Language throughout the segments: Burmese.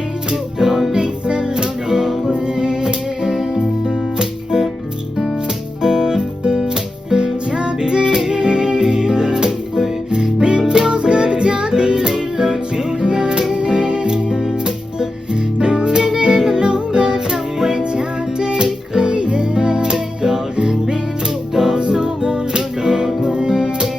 Bingo.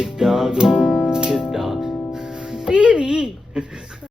စ်တာကိုစစ်တာ ပြီးပြီ